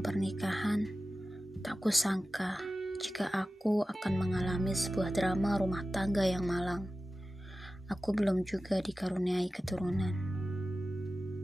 pernikahan, tak kusangka jika aku akan mengalami sebuah drama rumah tangga yang malang. Aku belum juga dikaruniai keturunan.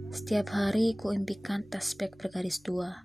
Setiap hari kuimpikan tes pack bergaris dua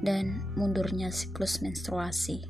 dan mundurnya siklus menstruasi.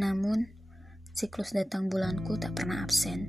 Namun, siklus datang bulanku tak pernah absen.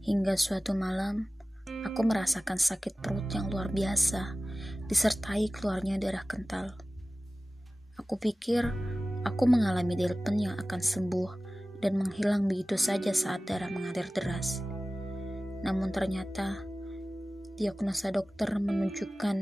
Hingga suatu malam, aku merasakan sakit perut yang luar biasa disertai keluarnya darah kental. Aku pikir aku mengalami delpen yang akan sembuh dan menghilang begitu saja saat darah mengalir deras. Namun ternyata diagnosa dokter menunjukkan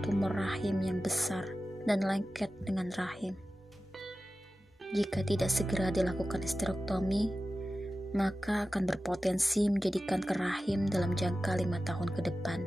tumor rahim yang besar dan lengket dengan rahim. Jika tidak segera dilakukan histerektomi, maka akan berpotensi menjadikan kerahim dalam jangka lima tahun ke depan.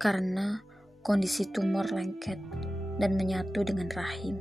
Karena kondisi tumor lengket dan menyatu dengan rahim.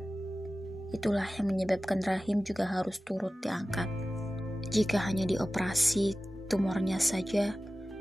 Itulah yang menyebabkan rahim juga harus turut diangkat. Jika hanya dioperasi, tumornya saja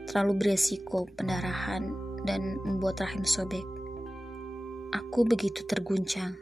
terlalu beresiko pendarahan dan membuat rahim sobek. Aku begitu terguncang.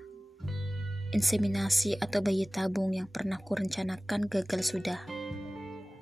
Inseminasi atau bayi tabung yang pernah kurencanakan gagal sudah.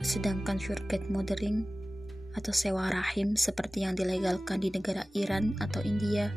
Sedangkan surrogate mothering atau sewa rahim seperti yang dilegalkan di negara Iran atau India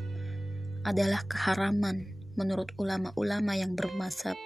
adalah keharaman menurut ulama-ulama yang bermasab.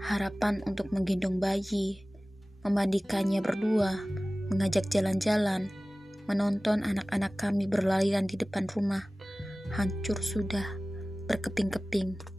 Harapan untuk menggendong bayi, memandikannya berdua, mengajak jalan-jalan, menonton anak-anak kami berlarian di depan rumah, hancur sudah, berkeping-keping.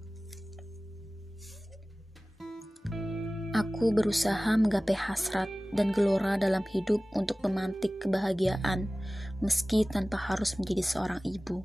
Aku berusaha menggapai hasrat dan gelora dalam hidup untuk memantik kebahagiaan, meski tanpa harus menjadi seorang ibu.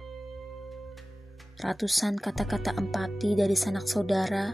Ratusan kata-kata empati dari sanak saudara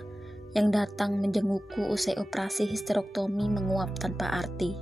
yang datang menjengukku usai operasi histerektomi menguap tanpa arti.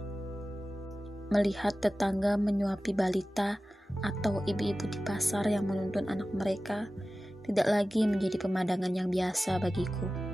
Melihat tetangga menyuapi balita atau ibu-ibu di pasar yang menuntun anak mereka tidak lagi menjadi pemandangan yang biasa bagiku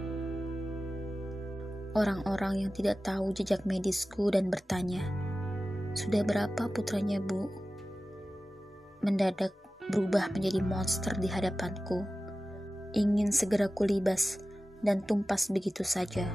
orang-orang yang tidak tahu jejak medisku dan bertanya, "Sudah berapa putranya, Bu?" Mendadak berubah menjadi monster di hadapanku. Ingin segera kulibas dan tumpas begitu saja.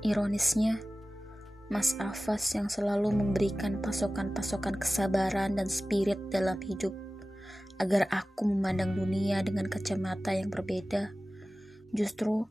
Ironisnya, Mas Afas yang selalu memberikan pasokan-pasokan kesabaran dan spirit dalam hidup agar aku memandang dunia dengan kacamata yang berbeda, justru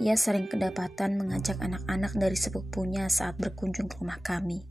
ia sering kedapatan mengajak anak-anak dari sepupunya saat berkunjung ke rumah kami.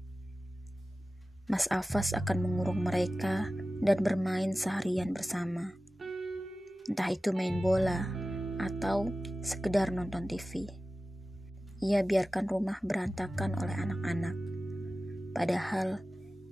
Mas Afas akan mengurung mereka dan bermain seharian bersama. Entah itu main bola atau sekedar nonton TV. Ia biarkan rumah berantakan oleh anak-anak. Padahal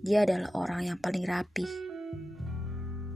dia adalah orang yang paling rapi.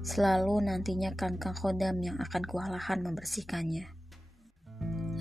Selalu nantinya kangkang khodam yang akan kewalahan membersihkannya.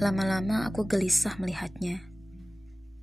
Lama-lama aku gelisah melihatnya.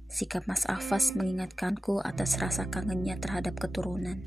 Sikap Mas Afas mengingatkanku atas rasa kangennya terhadap keturunan.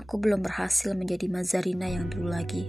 Aku belum berhasil menjadi Mazarina yang dulu lagi.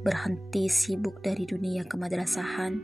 Berhenti sibuk dari dunia kemadrasahan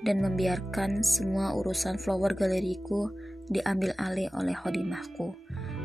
dan membiarkan semua urusan flower galeriku diambil alih oleh hodimahku,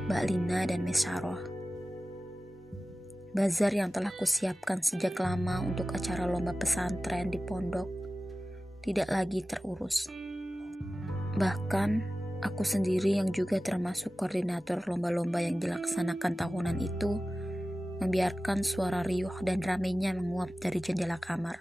Mbak Lina dan Mesaroh. Bazar yang telah kusiapkan sejak lama untuk acara lomba pesantren di pondok tidak lagi terurus. Bahkan aku sendiri yang juga termasuk koordinator lomba-lomba yang dilaksanakan tahunan itu membiarkan suara riuh dan ramenya menguap dari jendela kamar.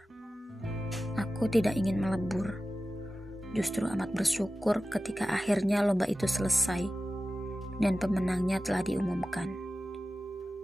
Aku tidak ingin melebur. Justru amat bersyukur ketika akhirnya lomba itu selesai dan pemenangnya telah diumumkan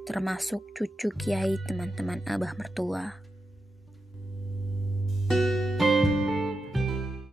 termasuk cucu kiai teman-teman abah mertua.